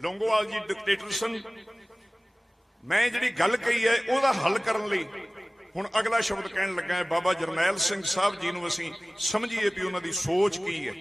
ਲੌਂਗੋਵਾਲ ਜੀ ਡਿਕਟੇਟਰ ਸਨ। ਮੈਂ ਜਿਹੜੀ ਗੱਲ ਕਹੀ ਹੈ, ਉਹਦਾ ਹੱਲ ਕਰਨ ਲਈ ਹੁਣ ਅਗਲਾ ਸ਼ਬਦ ਕਹਿਣ ਲੱਗਾ ਹੈ, ਬਾਬਾ ਜਰਨੈਲ ਸਿੰਘ ਸਾਹਿਬ ਜੀ ਨੂੰ ਅਸੀਂ ਸਮਝੀਏ ਵੀ ਉਹਨਾਂ ਦੀ ਸੋਚ ਕੀ ਹੈ।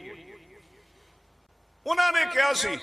ਉਹਨਾਂ ਨੇ ਕਿਹਾ ਸੀ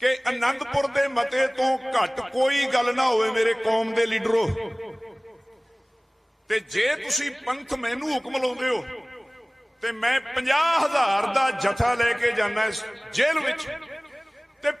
ਕਿ ਅਨੰਦਪੁਰ ਦੇ ਮਤੇ ਤੋਂ ਘੱਟ ਕੋਈ ਗੱਲ ਨਾ ਹੋਵੇ ਮੇਰੇ ਕੌਮ ਦੇ ਲੀਡਰੋ। ਤੇ ਜੇ ਤੁਸੀਂ ਪੰਥ ਮੈਨੂੰ ਹੁਕਮ ਲਾਉਂਦੇ ਹੋ, ਤੇ ਮੈਂ 50000 ਦਾ ਜਥਾ ਲੈ ਕੇ ਜਾਣਾ ਜੇਲ੍ਹ ਵਿੱਚ।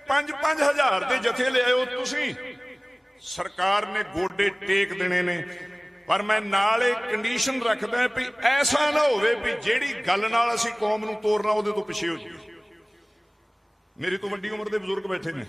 5-5000 ਦੇ ਜਥੇ ਲਿਆਇਓ ਤੁਸੀਂ। ਸਰਕਾਰ ਨੇ ਗੋਡੇ ਟੇਕ ਦੇਣੇ ਨੇ। ਪਰ ਮੈਂ ਨਾਲ ਇਹ ਕੰਡੀਸ਼ਨ ਰੱਖਦਾ ਵੀ ਐਸਾ ਨਾ ਹੋਵੇ ਵੀ ਜਿਹੜੀ ਗੱਲ ਨਾਲ ਅਸੀਂ ਕੌਮ ਨੂੰ ਤੋੜਨਾ ਉਹਦੇ ਤੋਂ ਪਿੱਛੇ ਹੋ ਜਾਈਏ। ਮੇਰੀ ਤੋਂ ਵੱਡੀ ਉਮਰ ਦੇ ਬਜ਼ੁਰਗ ਬੈਠੇ ਨੇ।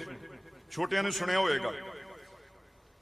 ਛੋਟਿਆਂ ਨੇ ਸੁਣਿਆ ਹੋਵੇਗਾ।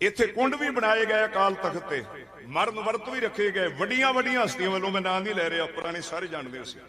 ਇੱਥੇ ਕੁੰਡ ਵੀ ਬਣਾਏ ਗਏ ਅਕਾਲ ਤਖਤ ਤੇ। ਮਰਨ ਵਰਤ ਵੀ ਰੱਖੇ ਗਏ। ਵੱਡੀਆਂ ਵੱਡੀਆਂ ਹਸਤੀਆਂ ਵੱਲੋਂ ਮੈਂ ਨਾਂ ਨਹੀਂ ਲੈ ਰਿਹਾ। ਪੁਰਾਣੇ ਸਾਰੇ ਜਾਣਦੇ ਸੀ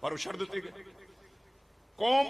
ਪਰ ਉਹ ਛੱਡ ਦਿੱਤੇ ਗਏ। ਕੌਮ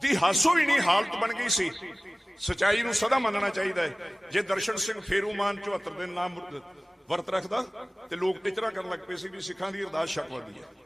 ਦੀ ਹਾਸੋ ਹੀ ਹਾਲਤ ਬਣ ਗਈ ਸੀ। ਸਚਾਈ ਨੂੰ ਸਦਾ ਮੰਨਣਾ ਚਾਹੀਦਾ ਹੈ। ਜੇ ਦਰਸ਼ਨ ਸਿੰਘ ਫੇਰੂਮਾਨ 74 ਦਿਨ ਨਾਮ ਵਰਤ ਰੱਖਦਾ ਤੇ ਲੋਕ ਟਿਚਰਾ ਕਰਨ ਲੱਗ ਪਏ ਸੀ ਵੀ ਸਿੱਖਾਂ ਦੀ ਅਰਦਾਸ ਸ਼ਕਵਾਦੀ ਹੈ।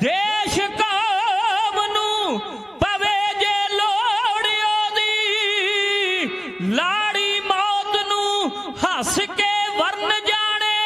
ਦੇਸ਼ ਕਾਮ ਨੂੰ ਪਵੇ ਜੇ ਲੋੜਿਓ ਦੀ ਲਾੜੀ ਮੌਤ ਨੂੰ ਹੱਸ ਕੇ ਵਰਨ ਜਾਣੇ।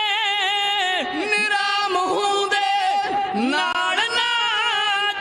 ਨਿਰਾਮ ਹੁੰਦੇ, ਨਾਲ ਨਾ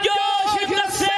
ਜੋਸ਼ ਦੱਸੇ,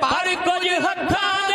ਪਰ ਕੁਝ ਹੱਥਾਂ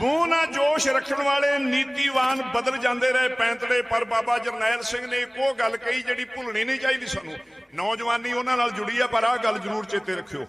ਮੂੰਹ ਨਾਲ ਜੋਸ਼ ਰੱਖਣ ਵਾਲੇ ਨੀਤੀਵਾਨ ਬਦਲ ਜਾਂਦੇ ਰਹੇ ਪੈਂਤੜੇ, ਪਰ ਬਾਬਾ ਜਰਨੈਲ ਸਿੰਘ ਨੇ ਇੱਕੋ ਗੱਲ ਕਹੀ ਜਿਹੜੀ ਭੁੱਲਣੀ ਨਹੀਂ ਚਾਹੀਦੀ ਸਾਨੂੰ। ਨੌਜਵਾਨੀ ਉਹਨਾਂ ਨਾਲ ਜੁੜੀ ਆ, ਪਰ ਆਹ ਗੱਲ ਜ਼ਰੂਰ ਚੇਤੇ ਰੱਖਿਓ।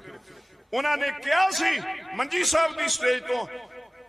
ਉਹਨਾਂ ਨੇ ਕਿਹਾ ਸੀ, ਮੰਜੀ ਸਾਹਿਬ ਦੀ ਸਟੇਜ ਤੋਂ,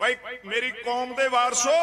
ਭਾਈ, ਮੇਰੀ ਕੌਮ ਦੇ ਵਾਰਸੋ,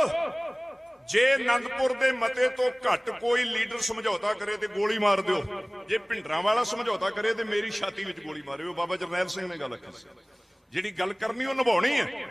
ਜੇ ਅਨੰਦਪੁਰ ਦੇ ਮਤੇ ਤੋਂ ਘੱਟ ਕੋਈ ਲੀਡਰ ਸਮਝੌਤਾ ਕਰੇ ਤੇ ਗੋਲੀ ਮਾਰ ਦਿਓ। ਜੇ ਭਿੰਡਰਾਂ ਵਾਲਾ ਸਮਝੌਤਾ ਕਰੇ ਤੇ ਮੇਰੀ ਛਾਤੀ ਵਿੱਚ ਗੋਲੀ ਮਾਰਿਓ। ਬਾਬਾ ਜਰਨੈਲ ਸਿੰਘ ਨੇ ਗੱਲ ਆਖੀ ਜਿਹੜੀ ਗੱਲ ਕਰਨੀ ਉਹ ਨਿਭਾਉਣੀ ਹੈ।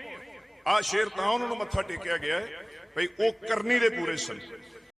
ਆ ਸ਼ੇਰ ਤਾਂ ਉਹਨਾਂ ਨੂੰ ਮੱਥਾ ਟੇਕਿਆ ਗਿਆ ਹੈ, ਭਈ ਉਹ ਕਰਨੀ ਦੇ ਪੂਰੇ ਸਨ।